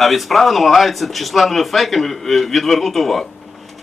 А від справи намагається численними фейками е, відвернути увагу.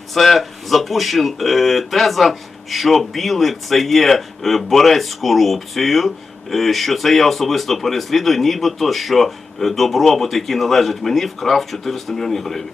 Це запущена е, теза, що Білик це є е, борець з корупцією, що це я особисто переслідую, нібито що добробут, який належить мені, вкрав 400 мільйонів гривень.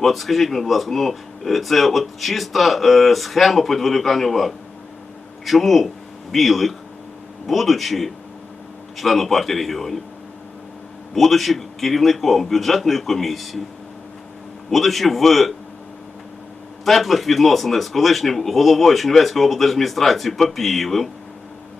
От скажіть мені, будь ласка, ну це от чиста схема по відволіканню уваги. Чому Білик, будучи членом партії регіонів, будучи керівником бюджетної комісії, будучи в теплих відносинах з колишнім головою Чернівецької облдержадміністрації Папієвим,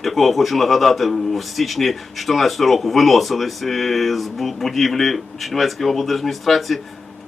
якого хочу нагадати, в січні 2014 року виносились е, з будівлі Чернівецької облдержадміністрації,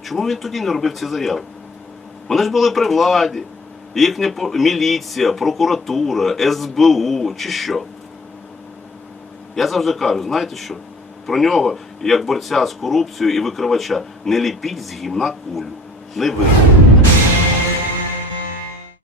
чому він тоді не робив ці заяви? Вони ж були при владі. Їхня міліція, прокуратура, СБУ чи що. Я завжди кажу, знаєте що? Про нього, як борця з корупцією і викривача, не ліпіть з гімна кулю. Не ви.